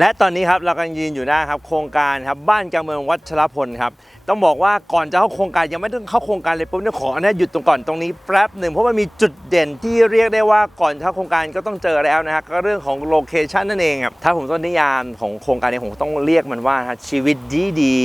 และตอนนี้ครับเรากำลังยืนอยู่หน้าครับโครงการครับบ้านกลางเมืองวัชรพลครับต้องบอกว่าก่อนจะเข้าโครงการยังไม่ต้องเข้าโครงการเลยปุ๊บเนี่ยขออนุญาตหยุดตรงก่อนตรงนี้แป๊บหนึ่งเพราะมันมีจุดเด่นที่เรียกได้ว่าก่อนเข้าโครงการก็ต้องเจอแล้วนะฮะก็เรื่องของโลเคชันนั่นเองครับถ้าผมต้องนิยามของโครงการนี้ผมต้องเรียกมันว่าชีวิตดีดี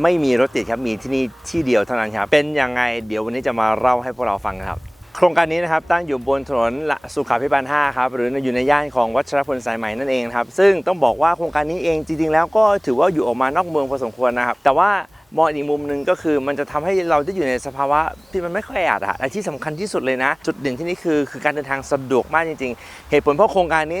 ไม่มีรถติดครับมีที่นี่ที่เดียวเท่านั้นครับเป็นยังไงเดี๋ยววันนี้จะมาเล่าให้พวกเราฟังครับ โครงการนี้นะครับตั้งอยู่บนถนนสุขาพิบาล5ครับหรืออยู่ในย่านของวัชรพลสายใหม่นั่นเองครับซึ่งต้องบอกว่าโครงการนี้เองจริงๆ แล้วก็ถือว่าอยู่ออกมานอกเมืองพอสมควรนะครับแต่ว่ามองอีกมุมหนึ่งก็คือมันจะทำให้เราได้อยู่ในสภาวะที่มันไม่ค่อยแออัดอะและที่สำคัญที่สุดเลยนะ จุดเด่นที่นี่คือคือการเดินทางสะดวกมากจริง ๆ เหตุผลเพราะโครงการนี้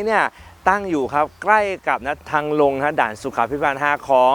เนี่ยตั้งอยู่ครับใกล้กับนะทางลงนะด่านสุขาพิบาล5ของ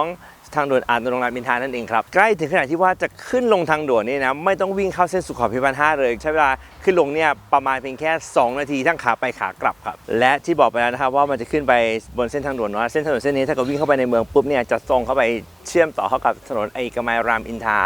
ทางด่วนอาจนรงรามอินทานั่นเองครับใกล้ถึงขนาดที่ว่าจะขึ้นลงทางด่วนนี่นะไม่ต้องวิ่งเข้าเส้นสุขาภิบาล5เลยใช้เวลาขึ้นลงเนี่ยประมาณเพียงแค่ 2 นาทีทั้งขาไปขากลับครับ และที่บอกไปแล้วนะครับว่ามันจะขึ้นไปบนเส้นทางด่วนเนาะเส้นถนนเส้นนี้ถ้าเกิดวิ่งเข้าไปในเมืองปุ๊บเนี่ยจะตรงเข้าไปเชื่อมต่อเข้ากับถนนเอกมัยรามอินทา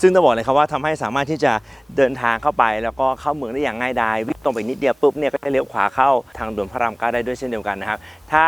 ซึ่งต้องบอกเลยครับว่าทำให้สามารถที่จะเดินทางเข้าไป แล้วก็เข้าเมืองได้อย่างง่ายดายวิ่งตรงไปนิดเดียวปุ๊บเนี่ยก็จะเลี้ยวขวาเข้าทางด่วนพระรามเก้าได้ด้วยเช่นเดียวกันนะครับถ้า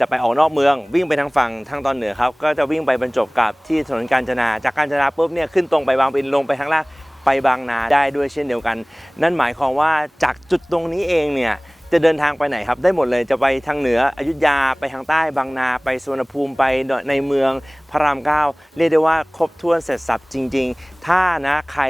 จะไปออกนอกเมืองวิ่งไปทางฝั่งทางตอนเหนือครับก็จะวิ่งไปบรรจบกับที่ถนนกาญจนา จากกาญจนาปุ๊บเนี่ยขึ้นตรงไปบางปินลงไปทางล่างไปบางนาได้ด้วยเช่นเดียวกัน นั่นหมายความว่าจากจุดตรงนี้เองเนี่ยจะเดินทางไปไหนครับ ได้หมดเลยจะไปทางเหนืออยุธยาไปทางใต้บางนาไปสุวรรณภูมิไปในเมืองพระรามเก้าเรียกได้ว่าครบถ้วนเสร็จสับจริง ๆ ถ้านะใคร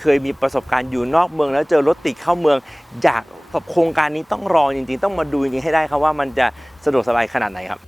เคยมีประสบการณ์อยู่นอกเมืองแล้วเจอรถติดเข้าเมืองอยาก โครงการนี้ต้องรอจริงๆ ต้องมาดูจริงๆให้ได้ครับว่ามันจะสะดวกสบายขนาดไหนครับ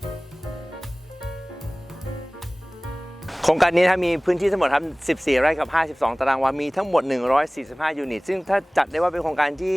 โครงการนี้ถ้ามีพื้นที่ทั้งหมดครับ 14 ไร่กับ 52 ตารางวา มีทั้งหมด 145 ยูนิต ซึ่งถ้าจัดได้ว่าเป็นโครงการที่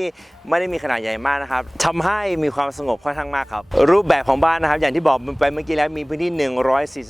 ไม่ได้มีขนาดใหญ่มากนะครับทำให้มีความสงบค่อนข้างมากครับ รูปแบบของบ้านนะครับ อย่างที่บอกไปเมื่อกี้แล้ว มีพื้นที่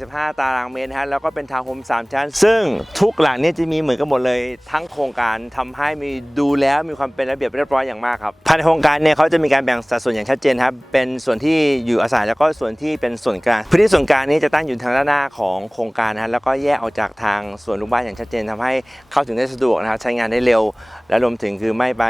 145 ตารางเมตรนะฮะ แล้วก็เป็นทาวน์โฮม 3 ชั้น ซึ่งทุกหลังเนี้จะมีเหมือนกันหมดเลย ทั้งโครงการทำให้มีดูแล้วมีความเป็นระเบียบเรียบร้อยอย่างมากครับ ภายในโครงการเนี่ยเขาจะมีการแบ่งสัดส่วนอย่างชัดเจนครับ เป็นส่วนที่อยู่อาศัยแล้วก็ส่วนที่เป็นส่วนกลาง พื้นที่ส่วนกลางนี้จะตั้งอยู่ทางด้านหน้าของโครงการนะฮะแล้วก็แยกออกจากทางส่วนลูกบ้านอย่างชัดเจนทำให้เข้าถึงได้สะดวกนะครับ ใช้งานได้เร็ว และรวมถึงคือไม่ไป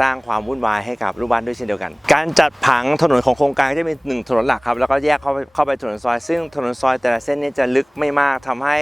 สร้างความวุ่นวายให้กับลูกบ้านด้วยเช่นเดียวกัน การจัดผังถนนของโครงการก็จะมีหนึ่งถนนหลักครับแล้วก็แยกเข้าไปเข้าไปถนนซอย ซึ่งถนนซอยแต่ละเส้นนี้จะลึกไม่มากทำให้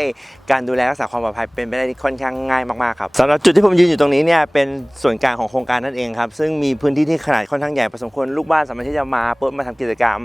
การดูแลรักษาความปลอดภัยเป็นไปได้ค่อนข้างง่ายมากๆครับสำหรับจุดที่ผมยืนอยู่ตรงนี้เนี่ยเป็นส่วนกลางของโครงการนั่นเองครับซึ่งมีพื้นที่ที่ขนาดค่อนข้างใหญ่พอสมควรลูกบ้านสามารถที่จะมาเปุ๊บมาทำกิจกรรม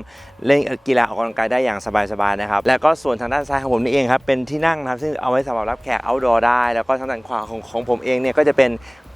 เล่นกีฬาออกกำลังกายได้อย่างสบายๆนะครับแล้วก็ส่วนทางด้านซ้ายของผมนี่เองครับเป็นที่นั่งครับซึ่งเอาไว้สำหรับรับแขก outdoor ได้ แล้วก็ทางด้านขวาของของผมเองเนี่ยก็จะเป็น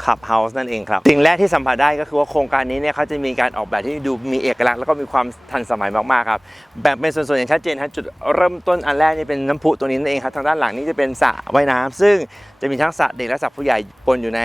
club house นั่นเองครับ สิ่งแรกที่สัมผัสได้ก็คือว่าโครงการนี้เนี่ยเขาจะมีการออกแบบที่ดูมีเอกลักษณ์แล้วก็มีความทันสมัยมากๆครับแบ่งเป็นส่วนๆอย่างชัดเจนครับจุดเริ่มต้นอันแรกนี่เป็นน้ำพุตัวนี้นั่นเองครับทางด้านหลังนี่จะเป็นสระว่ายน้ำซึ่งจะมีทั้งสระเด็กและสระผู้ใหญ่ปนอยู่ใน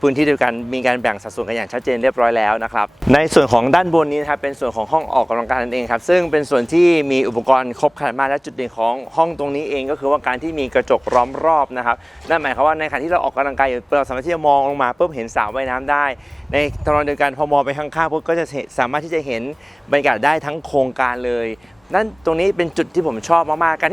พื้นที่เดียวกันมีการแบ่งสัดส่วนกันอย่างชัดเจนเรียบร้อยแล้วนะครับในส่วนของด้านบนนี้นะครับเป็นส่วนของห้องออกกำลังกายนั่นเองครับซึ่งเป็นส่วนที่มีอุปกรณ์ครบครันมากและจุดเด่นของห้องตรงนี้เอง ก็คือว่าการที่มีกระจกล้อมรอบนะครับนั่นหมายความว่าในขณะที่เราออกกำลังกายอยู่เราสามารถที่จะมองลงมาปุ๊บเห็นสระว่ายน้ำได้ ในตอนเดียวกันพอมองไปข้างๆปุ๊บก็จะสามารถที่จะเห็นบรรยากาศได้ทั้งโครงการเลย นั่นตรงนี้เป็นจุดที่ผมชอบมากๆ การ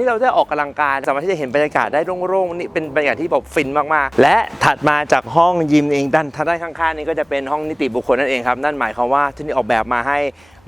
ที่เราได้ออกกำลังกายสามารถที่จะเห็นบรรยากาศได้โล่งๆนี่เป็นบรรยากาศที่แบบฟินมากๆ และถัดมาจากห้องยิมเองด้านทางด้านข้างๆนี่ก็จะเป็นห้องนิติบุคคลนั่นเองครับนั่นหมายความว่าที่นี่ออกแบบมาให้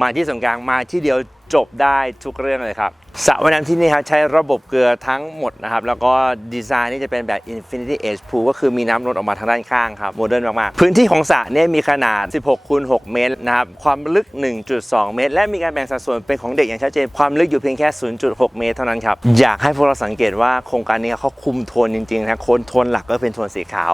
มาที่ส่วนกลางมาที่เดียวจบได้ทุกเรื่องเลยครับสระว่ายน้ำที่นี่ครับใช้ระบบเกลือทั้งหมดนะครับ แล้วก็ดีไซน์นี่จะเป็นแบบ Infinity Edge Pool ก็คือมีน้ำล้นออกมาทางด้านข้างครับโมเดิร์นมาก ๆ พื้นที่ของสระเนี่ยมีขนาด 16คูณ6เมตรนะครับ ความลึก 1.2 เมตร และมีการแบ่งสัดส่วนเป็นของเด็กอย่างชัดเจน ความลึกอยู่เพียงแค่ 0.6 เมตรเท่านั้นครับ อยากให้พวกเราสังเกตว่าโครงการนี้เขาคุมโทนจริง ๆ นะโคนโทนหลักก็เป็นโทนสีขาว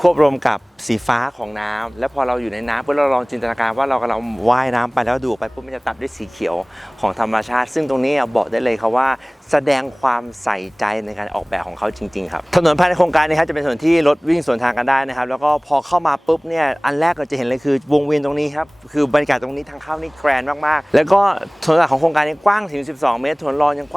ควบรวมกับสีฟ้าของน้ำและพอเราอยู่ในน้ำปุ๊บเราลองจินตนาการว่าเรากำลังว่ายน้ำไปแล้วดูไปปุ๊บมันจะตัดด้วยสีเขียวของธรรมชาติ ซึ่งตรงนี้บอกได้เลยครับว่า แสดงความใส่ใจในการออกแบบของเขาจริงๆครับถนนภายในโครงการนี้ครับจะเป็นถนนที่รถวิ่งสวนทางกันได้นะครับ แล้วก็พอเข้ามาปุ๊บเนี่ยอันแรกก็จะเห็นเลยคือวงเวียนตรงนี้ครับคือบรรยากาศตรงนี้ทางเข้านี่แกรนมากๆ แล้วก็ถนนหลักของโครงการนี้กว้างถึง 12 เมตรถนนรองยังก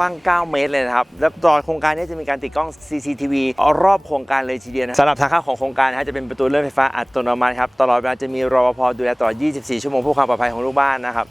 ว้าง 9 เมตรเลยนะครับแล้วตอนโครงการนี้จะมีการติดกล้อง CCTV รอบโครงการเลยทีเดียวนะสำหรับทางเข้าของโครงการนะฮะจะเป็นประตูเลื่อนไฟฟ้าอัตโนมัติครับตลอดเวลาจะมีรปภดูแลตลอด 24 ชั่วโมงเพื่อความปลอดภัยของลูกบ้านนะครับ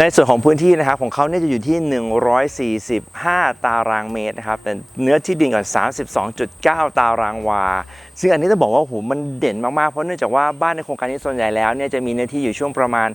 ในส่วนของพื้นที่นะครับของเขาเนี่ยจะอยู่ที่ 145 ตารางเมตรนะครับแต่เนื้อที่ดินก่อน 32.9 ตารางวา ซึ่งอันนี้ต้องบอกว่าโอ้โหมันเด่นมากๆ เพราะเนื่องจากว่าบ้านในโครงการนี้ส่วนใหญ่แล้วเนี่ยจะมีเนื้อที่อยู่ช่วงประมาณ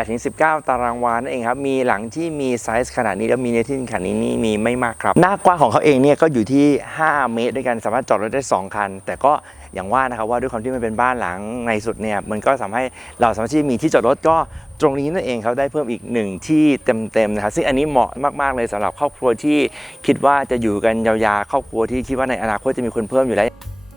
18-19 ตารางวานั่นเองครับมีหลังที่มีไซส์ขนาดนี้แล้วมีเนื้อที่ขนาดนี้นี่มีไม่มากครับ หน้ากว้างของเขาเองเนี่ยก็อยู่ที่ 5 เมตรด้วยกันสามารถจอดรถได้ 2 คัน แต่ก็อย่างว่านะครับว่าด้วยความที่มันเป็นบ้านหลังในสุดเนี่ยมันก็ทำให้เราสามารถที่มีที่จอดรถก็ตรงนี้นั่นเองครับได้เพิ่มอีกหนึ่งที่เต็มๆนะครับซึ่งอันนี้เหมาะมากๆเลยสำหรับครอบครัวที่คิดว่าจะอยู่กันยาวๆครอบครัวที่คิดว่าในอนาคตจะมีคนเพิ่มอยู่แล้ว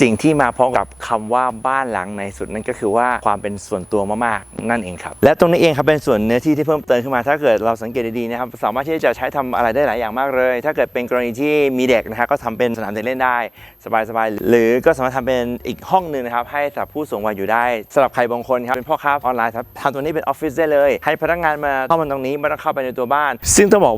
สิ่งที่มาพร้อมกับคำว่าบ้านหลังในสุดนั่นก็คือว่าความเป็นส่วนตัวมากๆนั่นเองครับ และตรงนี้เองครับเป็นส่วนเนื้อที่ที่เพิ่มเติมขึ้นมา ถ้าเกิดเราสังเกตดีๆนะครับสามารถที่จะใช้ทำอะไรได้หลายอย่างมากเลย ถ้าเกิดเป็นกรณีที่มีเด็กนะฮะก็ทำเป็นสนามเด็กเล่นได้ สบายๆหรือก็สามารถทำเป็นอีกห้องหนึ่งนะครับให้สำหรับผู้สูงวัยอยู่ได้สำหรับใครบางคนครับเป็นพ่อค้าออนไลน์ครับทำตรงนี้เป็นออฟฟิศได้เลย ให้พนักงานมาเข้ามาตรงนี้ไม่ต้องเข้าไปในตัวบ้าน ซึ่งต้องบอก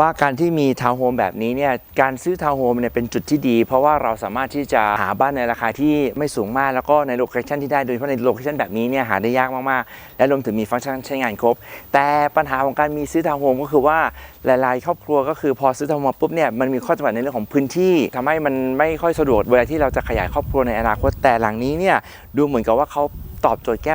ว่าการที่มีทาวน์โฮมแบบนี้เนี่ยการซื้อทาวน์โฮมเนี่ยเป็นจุดที่ดี เพราะว่าเราสามารถที่จะหาบ้านในราคาที่ไม่สูงมากแล้วก็ในโลเคชันที่ได้โดยเฉพาะในโลเคชันแบบนี้เนี่ยหาได้ยากมากๆ และรวมถึงมีฟังก์ชันใช้งานครบ แต่ปัญหาของการมีซื้อทาวน์โฮมก็คือว่าหลายๆ ครอบครัวก็คือพอซื้อทาวน์โฮมปุ๊บเนี่ยมันมีข้อจำกัดในเรื่องของพื้นที่ทำให้มันไม่ค่อยสะดวกเวลาที่เราจะขยายครอบครัวในอนาคตแต่หลังนี้เนี่ยดูเหมือนกับว่าเขา ตอบโจทย์แก้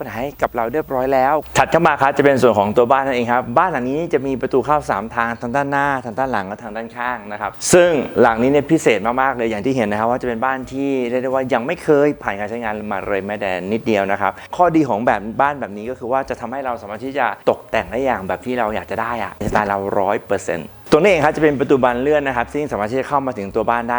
ปัญหาให้กับเราเรียบร้อยแล้ว ถัดเข้ามาครับจะเป็นส่วนของตัวบ้านนั่นเองครับ บ้านหลังนี้จะมีประตูเข้า 3 ทางทางด้านหน้าทางด้านหลังและทางด้านข้างนะครับ ซึ่งหลังนี้เนี่ยพิเศษมากๆเลยอย่างที่เห็นนะครับ ว่าจะเป็นบ้านที่เรียกได้ว่ายังไม่เคยผ่านการใช้งานมาเลยแม้แต่นิดเดียวนะครับ ข้อดีของแบบบ้านแบบนี้ก็คือว่าจะทำให้เราสามารถที่จะตกแต่งได้อย่างแบบที่เราอยากจะได้อะสไตล์เราร้อยเปอร์เซ็นต์ ตัวนี้เองครับจะเป็นประตูบานเลื่อนนะครับ ซึ่งสามารถที่จะเข้ามาถึงตัวบ้านได้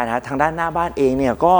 นะทางด้านหน้าบ้านเองเนี่ยก็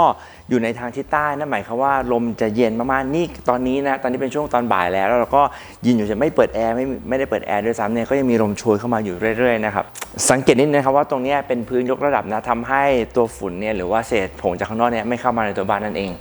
อยู่ในทางทิศใต้นั่นหมายความว่าลมจะเย็นมากๆนี่ตอนนี้นะตอนนี้เป็นช่วงตอนบ่ายแล้วแล้วเราก็ยินอยู่จะไม่เปิดแอร์ไม่ไม่ได้เปิดแอร์ด้วยซ้ำเนี่ยก็ยังมีลมโชยเข้ามาอยู่เรื่อยๆนะครับสังเกตนิดนะครับว่าตรงนี้เป็นพื้นยกระดับนะทำให้ตัวฝุ่นเนี่ยหรือว่าเศษผงจากข้างนอกเนี่ยไม่เข้ามาในตัวบ้านนั่นเอง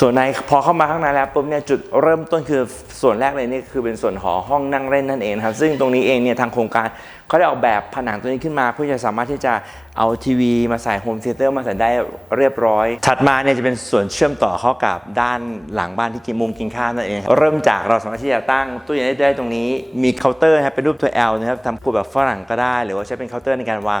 ส่วนในพอเข้ามาข้างในแล้วปุ๊บเนี่ยจุดเริ่มต้นคือส่วนแรกเลยนี่คือเป็นส่วนหอห้องนั่งเล่นนั่นเองครับซึ่งตรงนี้เองเนี่ยทางโครงการเขาได้ออกแบบผนังตัวนี้ขึ้นมา เพื่อจะสามารถที่จะเอาทีวีมาใส่โฮมเทเตอร์มาใส่ได้เรียบร้อย ถัดมาเนี่ยจะเป็นส่วนเชื่อมต่อเข้ากับด้านหลังบ้านที่กินมุมกินข้าวนั่นเอง เริ่มจากเราสามารถที่จะตั้งตู้เย็นได้ตรงนี้มีเคาน์เตอร์ครับเป็นรูปตัว L นะครับทำครัวแบบฝรั่งก็ได้ หรือว่าใช้เป็นเคาน์เตอร์ในการวาง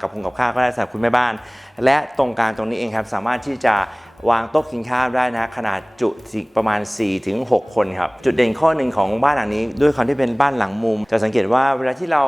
กับพุงกับข้าวก็ได้สำหรับคุณแม่บ้าน และตรงกลางตรงนี้เองครับสามารถที่จะ วางโต๊ะกินข้าวได้นะ ขนาดจุประมาณ 4-6 คนครับ จุดเด่นข้อหนึ่งของบ้านหลังนี้ ด้วยความที่เป็นบ้านหลังมุม จะสังเกตว่าเวลาที่เรา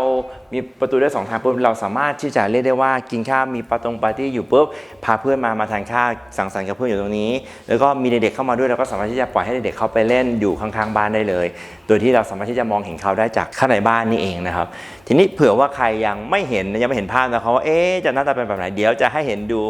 มีประตูได้สองทางปุ๊บเราสามารถที่จะเรียกได้ว่ากินข้าวมีปาตรงปาร์ตี้อยู่ปุ๊บพาเพื่อนมามาทานข้าวสังสรรค์กับเพื่อนอยู่ตรงนี้ แล้วก็มีเด็กๆเข้ามาด้วยเราก็สามารถที่จะปล่อยให้เด็กๆเข้าไปเล่นอยู่ข้างๆบ้านได้เลย โดยที่เราสามารถที่จะมองเห็นเขาได้จากข้างในบ้านนี่เองนะครับทีนี้เผื่อว่าใครยังไม่เห็นยังไม่เห็นภาพนะครับว่าเอ๊ะจะหน้าตาเป็นแบบไหนเดี๋ยวจะให้เห็นดู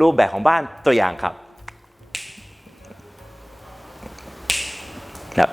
รูปแบบของบ้านตัวอย่างครับ ครับ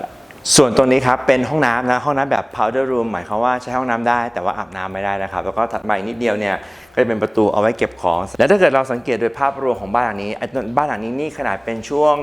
ส่วนตรงนี้ครับเป็นห้องน้ำนะห้องน้ำแบบ powder room หมายความว่าใช้ห้องน้ำได้ แต่ว่าอาบน้ำไม่ได้นะครับ แล้วก็ถัดมาอีกนิดเดียวเนี่ยก็จะเป็นประตูเอาไว้เก็บของ และถ้าเกิดเราสังเกตโดยภาพรวมของบ้านหลังนี้บ้านหลังนี้นี่ขนาดเป็นช่วง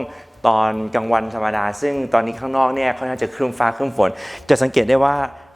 ตอนกลางวันธรรมดา ซึ่งตอนนี้ข้างนอกเนี่ยค่อนข้างจะครึ้มฟ้าครึ้มฝน จะสังเกตได้ว่า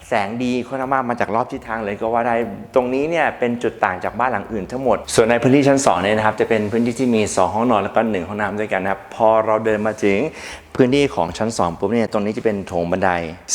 แสงดีค่อนข้างมากมาจากรอบทิศทางเลยก็ว่าได้ตรงนี้เนี่ยเป็นจุดต่างจากบ้านหลังอื่นทั้งหมด ส่วนในพื้นที่ชั้น2เนี่ยนะครับจะเป็นพื้นที่ที่มี 2 ห้องนอนแล้วก็ 1 ห้องน้ำด้วยกันนะครับพอเราเดินมาถึงพื้นที่ของชั้น2ปุ๊บเนี่ยตรงนี้จะเป็นโถงบันได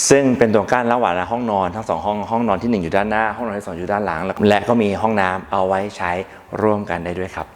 ซึ่งเป็นตรงกั้นระหว่างห้องนอนทั้งสองห้องห้องนอนทีหนึ่1 อยู่ด้านหน้า ห้องนอนที่ 2 อยู่ด้านหลัง และก็มีห้องน้ำเอาไว้ใช้ร่วมกันได้ด้วยครับ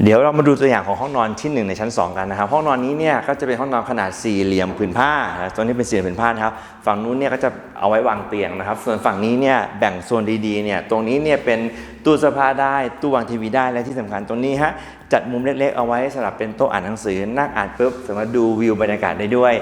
เดี๋ยวเรามาดูตัวอย่างของห้องนอนที่1ในชั้น 2 กันนะครับ ห้องนอนนี้เนี่ยก็จะเป็นห้องนอนขนาดสี่เหลี่ยมผืนผ้านะตัวนี้เป็นสี่เหลี่ยมผืนผ้านะครับฝั่งนู้นเนี่ยก็จะเอาไว้วางเตียงนะครับ ส่วนฝั่งนี้เนี่ยแบ่งโซนดีๆเนี่ยตรงนี้เนี่ยเป็นตู้เสื้อผ้าได้ตู้วางทีวีได้และที่สำคัญตรงนี้ฮะจัดมุมเล็กๆเอาไว้สำหรับเป็นโต๊ะอ่านหนังสือนั่งอ่านปุ๊บสามารถดูวิวบรรยากาศได้ด้วย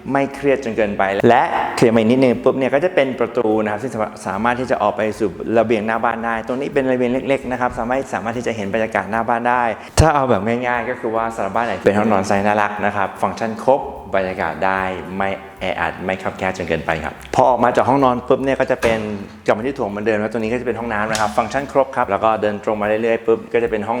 ไม่เครียดจนเกินไป และเคลียร์มาอีกนิดนึงปุ๊บเนี่ยก็จะเป็นประตูนะครับซึ่งสามารถที่จะออกไปสู่ระเบียงหน้าบ้านได้ ตรงนี้เป็นระเบียงเล็กๆนะครับสามารถสามารถที่จะเห็นบรรยากาศหน้าบ้านได้ ถ้าเอาแบบง่าย ๆ ก็คือว่าสำหรับบ้านไหนเป็นห้องนอนไซส์น่ารักนะครับฟังก์ชันครบบรรยากาศได้ไม่แออัดไม่คับแคบจนเกินไปครับพอออกมาจากห้องนอนปุ๊บเนี่ยก็จะเป็นกลับมาที่โถงเหมือนเดิมแล้วตัวนี้ก็จะเป็นห้องน้ำนะครับ ฟังก์ชันครบครับแล้วก็เดินตรงมาเรื่อยๆปุ๊บก็จะเป็นห้อง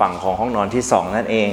ฝั่งของห้องนอนที่สองนั่นเอง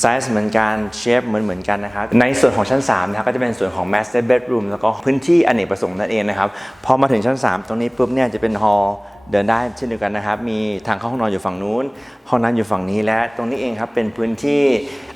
ไซส์เหมือนกันเชฟเหมือนเหมือนกันนะครับในส่วนของชั้น3นะครับก็จะเป็นส่วนของ master bedroom แล้วก็พื้นที่อเนกประสงค์นั่นเองนะครับพอมาถึงชั้น 3 ตรงนี้ปุ๊บเนี่ยจะเป็นฮอลเดินได้เช่นเดียวกันนะครับ มีทางเข้าห้องนอนอยู่ฝั่งนู้น ห้องน้ำอยู่ฝั่งนี้และตรงนี้เองครับเป็นพื้นที่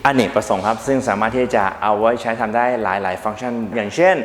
อเนกประสงค์ครับ ซึ่งสามารถที่จะเอาไว้ใช้ทำได้หลาย ๆ ฟังก์ชัน อย่างเช่น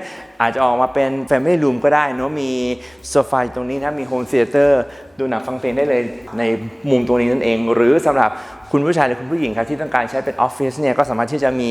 อาจจะออกมาเป็น Family Room ก็ได้เนอะมีโซฟาตรงนี้นะมีโฮม t ี a เตอร์ดูหนังฟังเพลงได้เลยในมุมตรงนี้นั่นเอง หรือสำหรับคุณผู้ชายหรือคุณผู้หญิงครับที่ต้องการใช้เป็นออฟฟิศเนี่ยก็สามารถที่จะมี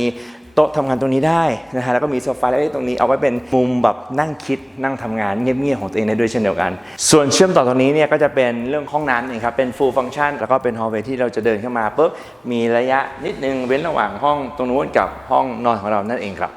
โต๊ะทำงานตรงนี้ได้นะฮะแล้วก็มีโซฟาเล็กๆตรงนี้เอาไว้เป็นมุมแบบนั่งคิดนั่งทำงานเงียบๆของตัวเองได้ด้วยเช่นเดียวกัน ส่วนเชื่อมต่อตรงนี้เนี่ยก็จะเป็นเรื่องห้องน้ำเองครับเป็นฟูลฟังก์ชันแล้วก็เป็นฮอลเวย์ที่เราจะเดินเข้ามาปุ๊บมีระยะนิดนึงเว้นระหว่างห้องตรงนู้นกับห้องนอนของเรานั่นเองครับ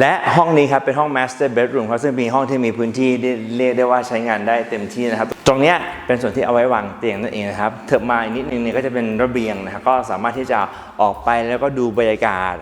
และห้องนี้ครับเป็นห้อง master bedroom ครับซึ่งมีห้องที่มีพื้นที่เรียกได้ว่าใช้งานได้เต็มที่นะครับ ตรงนี้เป็นส่วนที่เอาไว้วางเตียงนั่นเองนะครับเถิบมาอีกนิดนึงเนี่ยก็จะเป็นระเบียงนะครับก็สามารถที่จะออกไปแล้วก็ดูบรรยากาศ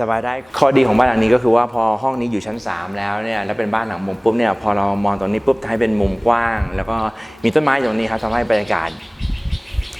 สบายๆได้ ข้อดีของบ้านหลังนี้ก็คือว่าพอห้องนี้อยู่ชั้น 3 แล้วเนี่ยแล้วเป็นบ้านหลังมุมปุ๊บเนี่ยพอเรามองตรงนี้ปุ๊บให้เป็นมุมกว้าง แล้วก็มีต้นไม้ตรงนี้ครับทำให้บรรยากาศ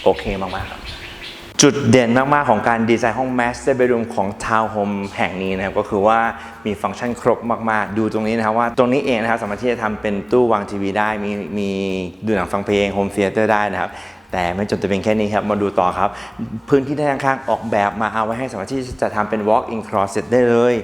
โอเคมากๆครับ จุดเด่นมาก ๆ ของการดีไซน์ห้อง Master Bedroom ของทาวน์โฮมแห่งนี้นะครับ ก็คือว่ามีฟังก์ชันครบมาก ๆ ดูตรงนี้นะครับว่าตรงนี้เองนะครับ สามารถที่จะทำเป็นตู้วางทีวีได้ มีมีดูหนังฟังเพลงโฮม t ียเตอร์ได้นะครับ แต่ไม่จบแต่เพียงแค่นี้ครับ มาดูต่อครับ พื้นที่ด้านข้างออกแบบมาเอาไว้ให้สามารถที่จะทำเป็น walk-in closet ได้เลย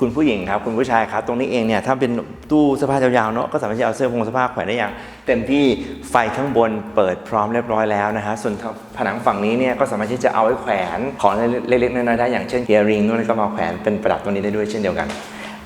คุณผู้หญิงครับคุณผู้ชายครับตรงนี้เองเนี่ยถ้าเป็นตู้เสื้อผ้ายาวๆเนาะก็สามารถที่จะเอาเสื้อผงเสื้อผ้าแขวนได้อย่าง เต็มที่ไฟข้างบนเปิดพร้อมเรียบร้อยแล้วนะฮะส่วนผนังฝั่งนี้เนี่ยก็สามารถที่จะเอาไว้แขวนของเล็กๆน้อยๆได้อย่างเช่นเกียร์ริงนู่นก็มาแขวนเป็นประดับตรงนี้ได้ด้วยเช่นเดียวกัน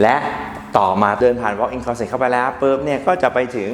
และต่อมาเดินผ่าน walk in closet เข้าไปแล้วปุ๊บเนี่ยก็จะไปถึง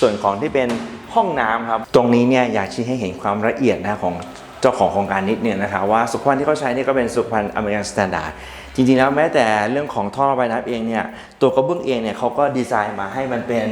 ส่วนของที่เป็นห้องน้ำครับตรงนี้เนี่ยอยากชี้ให้เห็นความละเอียดนะของเจ้าของโครงการนิดนึงนะครับว่าสุขภัณฑ์ที่เขาใช้นี่ก็เป็นสุขภัณฑ์อเมริกันสแตนดาร์ด จริงๆแล้วแม้แต่เรื่องของท่อระบายน้ำเองเนี่ยตัวกระเบื้องเองเนี่ยเขาก็ดีไซน์มาให้มันเป็น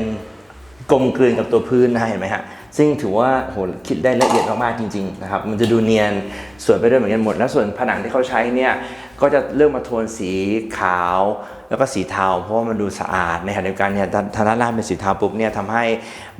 กลมกลืนกับตัวพื้นนะเห็นไหมฮะซึ่งถือว่าโหคิดได้ละเอียดมากๆจริงๆนะครับมันจะดูเนียนสวยไปด้วยเหมือนกันหมด แล้วส่วนผนังที่เขาใช้เนี่ยก็จะเลือกมาโทนสีขาว แล้วก็สีเทา เพราะว่ามันดูสะอาดในขณะเดียวกันเนี่ยทางด้านล่างเป็นสีเทาปุ๊บเนี่ยทำให้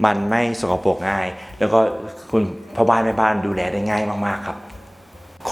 มันไม่สกปรกง่าย แล้วก็คุณพ่อบ้านแม่บ้านดูแลได้ง่ายมากๆครับ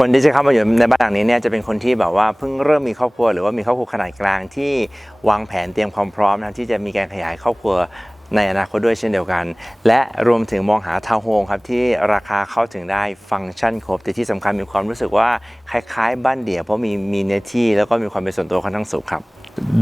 คนที่จะเข้ามาอยู่ในบ้านหลังนี้เนี่ยจะเป็นคนที่แบบว่าเพิ่งเริ่มมีครอบครัว หรือว่ามีครอบครัวขนาดกลางที่วางแผนเตรียมความพร้อมนะที่จะมีการขยายครอบครัวในอนาคตด้วยเช่นเดียวกัน และรวมถึงมองหาทาวน์โฮมครับที่ราคาเข้าถึงได้ฟังก์ชันครบ แต่ที่สำคัญมีความรู้สึกว่าคล้ายๆ บ้านเดี่ยวเพราะมีมีเนื้อที่แล้วก็มีความเป็นส่วนตัวค่อนข้างสูงครับ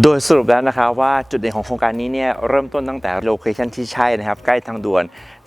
โดยสรุปแล้วนะครับว่าจุดเด่นของโครงการนี้เนี่ยเริ่มต้นตั้งแต่โลเคชันที่ใช่นะครับ ใกล้ทางด่วน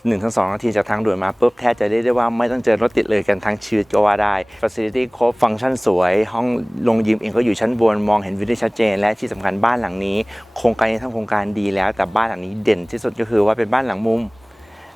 1ถึง2นาทีจากทางด่วนมาปุ๊บแทบจะได้ได้ว่าไม่ต้องเจอรถติดเลยกันทั้งชีวิตก็ว่าได้ Facility ครบฟังก์ชันสวย ห้องลงยิมเองก็อยู่ชั้นบน มองเห็นวิวได้ชัดเจน และที่สำคัญบ้านหลังนี้ โครงการทั้งโครงการดีแล้ว แต่บ้านหลังนี้เด่นที่สุดก็คือว่าเป็นบ้านหลังมุม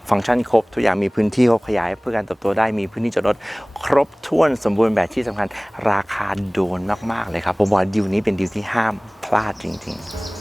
ฟังก์ชันครบทุกอย่างมีพื้นที่ครบขยาย เพื่อการเติบโตได้มีพื้นที่จอดรถครบถ้วนสมบูรณ์แบบที่สำคัญราคาโดนมากๆเลยครับผมบอกดีลนี้เป็นดีลที่ห้ามพลาดจริง ๆ